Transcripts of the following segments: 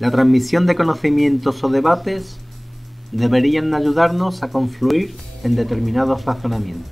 La transmisión de conocimientos o debates deberían ayudarnos a confluir en determinados razonamientos.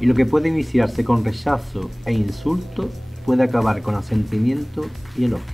Y lo que puede iniciarse con rechazo e insulto puede acabar con asentimiento y elogio,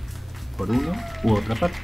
por una u otra parte.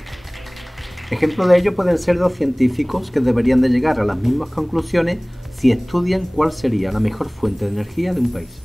Ejemplo de ello pueden ser dos científicos que deberían de llegar a las mismas conclusiones si estudian cuál sería la mejor fuente de energía de un país.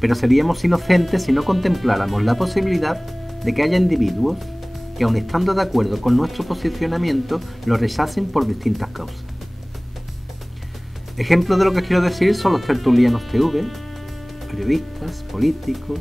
Pero seríamos inocentes si no contempláramos la posibilidad de que haya individuos que aun estando de acuerdo con nuestro posicionamiento lo rechacen por distintas causas. Ejemplos de lo que quiero decir son los tertulianos TV, periodistas, políticos,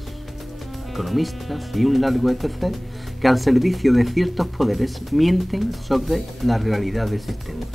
economistas y un largo etc. que al servicio de ciertos poderes mienten sobre la realidad existente.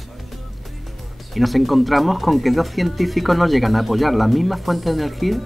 Y nos encontramos con que dos científicos no llegan a apoyar las mismas fuentes de energía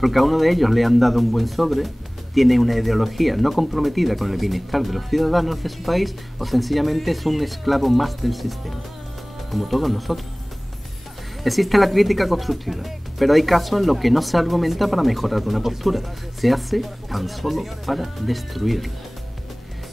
porque a uno de ellos le han dado un buen sobre tiene una ideología no comprometida con el bienestar de los ciudadanos de su país o sencillamente es un esclavo más del sistema, como todos nosotros. Existe la crítica constructiva, pero hay casos en los que no se argumenta para mejorar una postura, se hace tan solo para destruirla.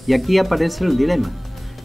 Y aquí aparece el dilema,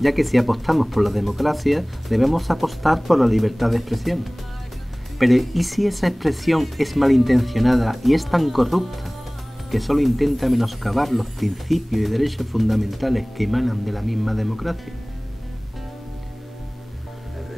ya que si apostamos por la democracia, debemos apostar por la libertad de expresión. Pero ¿y si esa expresión es malintencionada y es tan corrupta que solo intenta menoscabar los principios y derechos fundamentales que emanan de la misma democracia.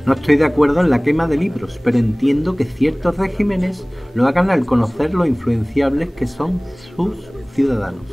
No estoy de acuerdo en la quema de libros, pero entiendo que ciertos regímenes lo hagan al conocer lo influenciables que son sus ciudadanos.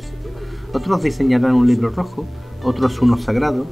Otros diseñarán un libro rojo, otros uno sagrado.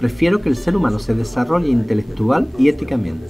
Prefiero que el ser humano se desarrolle intelectual y éticamente,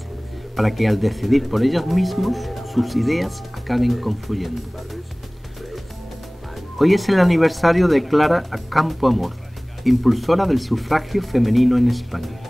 para que al decidir por ellos mismos, sus ideas acaben confluyendo. Hoy es el aniversario de Clara Campo Amor, impulsora del sufragio femenino en España.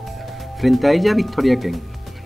Frente a ella, Victoria Ken,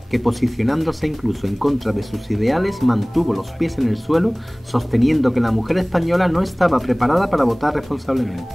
que posicionándose incluso en contra de sus ideales mantuvo los pies en el suelo, sosteniendo que la mujer española no estaba preparada para votar responsablemente,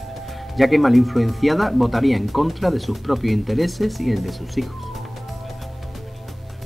ya que mal influenciada votaría en contra de sus propios intereses y el de sus hijos.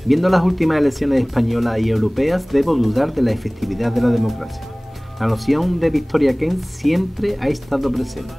Viendo las últimas elecciones españolas y europeas, debo dudar de la efectividad de la democracia. La noción de Victoria Kent siempre ha estado presente,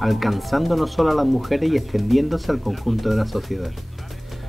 alcanzando no solo a las mujeres y extendiéndose al conjunto de la sociedad.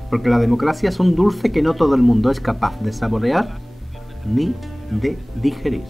Porque la democracia es un dulce que no todo el mundo es capaz de saborear ni de digerir.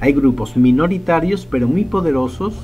Hay grupos minoritarios pero muy poderosos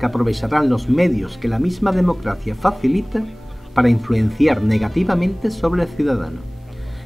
que aprovecharán los medios que la misma democracia facilita para influenciar negativamente sobre el ciudadano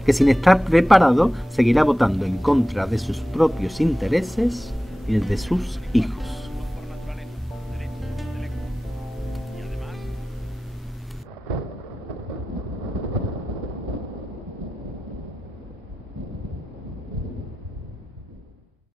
que sin estar preparado seguirá votando en contra de sus propios intereses y el de sus hijos.